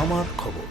আমার খবর।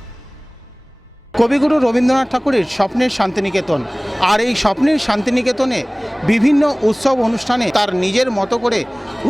কবিগুরু রবীন্দ্রনাথ ঠাকুরের স্বপ্নের শান্তিনিকেতন আর এই স্বপ্নের শান্তিনিকেতনে বিভিন্ন উৎসব অনুষ্ঠানে তার নিজের মতো করে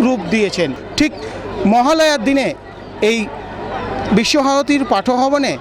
রূপ দিয়েছেন। ঠিক মহালয়ার দিনে এই বিশ্বভারতীর পাঠভবনে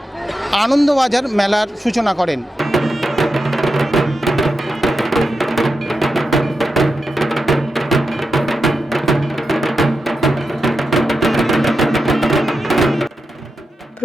আনন্দবাজার মেলার সূচনা করেন।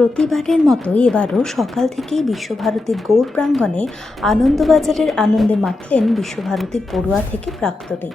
প্রতিবারের মতো এবারও সকাল থেকেই বিশ্বভারতীর গৌর প্রাঙ্গণে আনন্দবাজারের আনন্দে মাতলেন বিশ্বভারতীর পড়ুয়া থেকে প্রাক্তনী।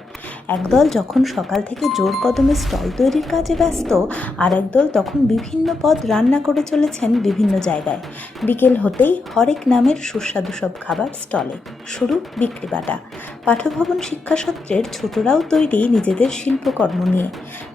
একদল যখন সকাল থেকে জোর কদমে স্টল তৈরির কাজে ব্যস্ত আর একদল তখন বিভিন্ন পদ রান্না করে চলেছেন বিভিন্ন জায়গায়। বিকেল হতেই হরেক নামের সুস্বাদু সব খাবার স্টলে। শুরু বিক্রি বাটা। পাঠভবন শিক্ষাসত্রের ছোটরাও তৈরি নিজেদের শিল্পকর্ম নিয়ে।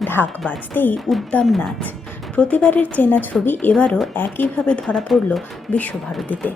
ঢাক বাজতেই উদ্দাম নাচ। প্রতিবারের চেনা ছবি এবারও একইভাবে ধরা পড়ল বিশ্বভারতীতে।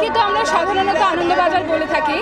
আহ, তো আমরা সাধারণত আনন্দবাজার বলে থাকি।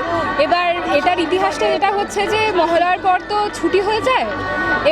এবার এটার ইতিহাসটা যেটা হচ্ছে যে মহলার পর তো ছুটি হয়ে যায়।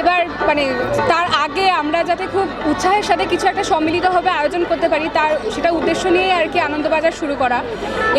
এবার মানে তার আগে আমরা যাতে খুব উৎসাহের সাথে কিছু একটা সম্মিলিতভাবে আয়োজন করতে পারি তার সেটা উদ্দেশ্য নিয়ে আর কি আনন্দবাজার শুরু করা।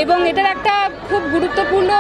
এবং এটার একটা খুব গুরুত্বপূর্ণ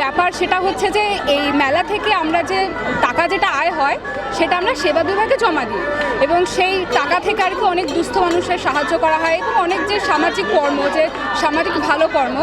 ব্যাপার সেটা হচ্ছে যে এই মেলা থেকে আমরা যে টাকা যেটা আয় হয় সেটা আমরা সেবা বিভাগে জমা দিই। এবং সেই টাকা থেকে আর কি অনেক দুস্থ মানুষের সাহায্য করা হয় এবং অনেক যে সামাজিক কর্ম যে সামাজিক ভালো কর্ম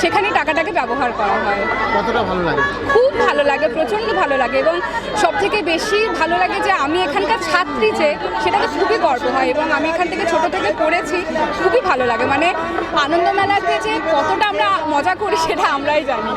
সেখানে টাকাটাকে ব্যবহার করা হয়। কতটা ভালো লাগে? খুব ভালো লাগে প্রচণ্ড ভালো লাগে এবং সব থেকে বেশি ভালো লাগে যে আমি এখানকার ছাত্রী যে সেটাতে খুবই গর্ব হয় এবং আমি এখান থেকে ছোট থেকে পড়েছি খুবই ভালো লাগে। মানে আনন্দ মেলাতে যে কতটা আমরা মজা করি সেটা আমরাই জানি।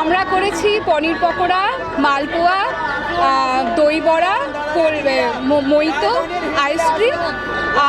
আমরা করেছি পনির পকোড়া মালপোয়া দই বড়া মইতো আইসক্রিম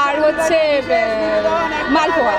আর হচ্ছে মালপোয়া।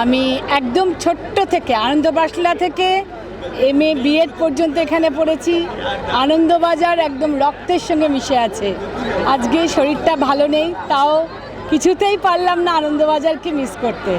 আমি একদম ছোট্ট থেকে, আনন্দবাসলা থেকে এম এ বিএড পর্যন্ত এখানে পড়েছি। আনন্দবাজার একদম রক্তের সঙ্গে মিশে আছে। আজকে শরীরটা ভালো নেই, তাও কিছুতেই পারলাম না আনন্দবাজারকে মিস করতে।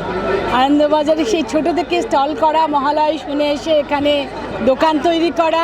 আনন্দবাজারে সেই ছোট থেকে স্টল করা, মহালয় শুনে এসে এখানে দোকান তৈরি করা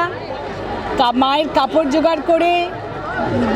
মায়ের কাপড় জোগাড় করে,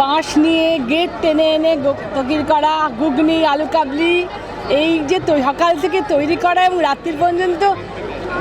বাঁশ নিয়ে গেট টেনে এনে তৈরি করা, ঘুগনি, আলু কাবলি এই যে সকাল থেকে তৈরি করা এবং রাত্রির পর্যন্ত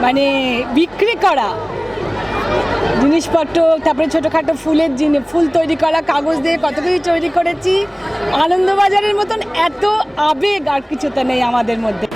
মানে বিক্রি করা। জিনিসপত্র, তারপরে ছোটোখাটো ফুলের জিনিস ফুল তৈরি করা, কাগজ দিয়ে কত কিছু তৈরি করেছি। আনন্দবাজারের মতন এত আবেগ আর কিছুতে নেই আমাদের মধ্যে।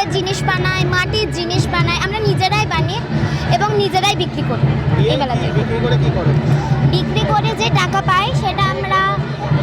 ক্রাফটের জিনিস বানাই মাটির জিনিস বানাই আমরা নিজেরাই বানিয়ে বিক্রি করি এই মেলাতে বিক্রি করে কি বিক্রি করে যে টাকা পাই সেটা আমরা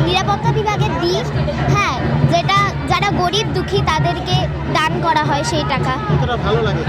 নিরাপত্তা বিভাগে দিই। হ্যাঁ যেটা যারা গরিব দুঃখী তাদেরকে দান করা হয় সেই টাকা। ভালো লাগে?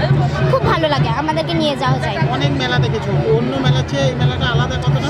খুব ভালো লাগে আমাদেরকে নিয়ে যাওয়া যায়। অনেক মেলা দেখেছ অন্য মেলার চেয়ে এই মেলাটা আলাদা কতটা?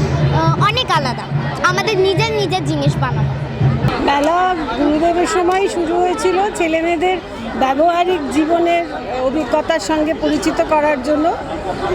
অনেক আলাদা আমাদের নিজের নিজের জিনিস বানানো। মেলা গুরুদেবের সময় শুরু হয়েছিল ছেলেমেয়েদের ব্যবহারিক জীবনের অভিজ্ঞতার সঙ্গে পরিচিত করার জন্য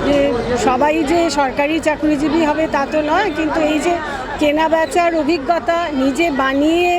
যে সবাই যে সরকারি চাকরিজীবী হবে তা তো নয়, কিন্তু এই যে কেনা বেচার অভিজ্ঞতা, নিজে বানিয়ে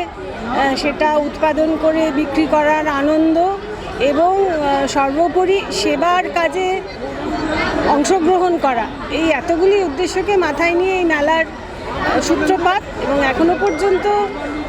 সেটা উৎপাদন করে বিক্রি করার আনন্দ এবং সর্বোপরি সেবার কাজে অংশগ্রহণ করা, এই এতগুলি উদ্দেশ্যকে মাথায় নিয়ে এই মেলার সূত্রপাত এবং এখনও পর্যন্ত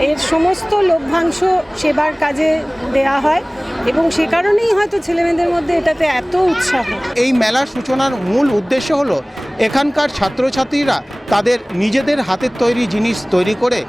এর সমস্ত লভ্যাংশ সেবার কাজে দেয়া হয়। এবং সে কারণেই হয়তো ছেলেমেয়েদের মধ্যে এটাতে এত উৎসাহ। এই মেলার সূচনার মূল উদ্দেশ্য হলো এখানকার ছাত্রছাত্রীরা তাদের নিজেদের হাতের তৈরি জিনিস তৈরি করে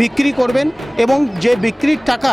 বিক্রি করবেন এবং যে বিক্রির টাকা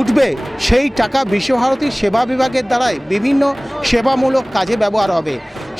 উঠবে সেই টাকা বিশ্বভারতীর সেবা বিভাগের দ্বারাই বিভিন্ন সেবামূলক কাজে ব্যবহার হবে।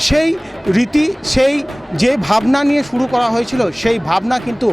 সেই রীতি, সেই যে ভাবনা নিয়ে শুরু করা হয়েছিল, সেই ভাবনা কিন্তু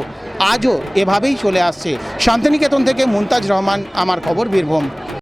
আজও এভাবেই চলে আসছে। শান্তিনিকেতন থেকে মুমতাজ রহমান, আমার খবর বীরভূম।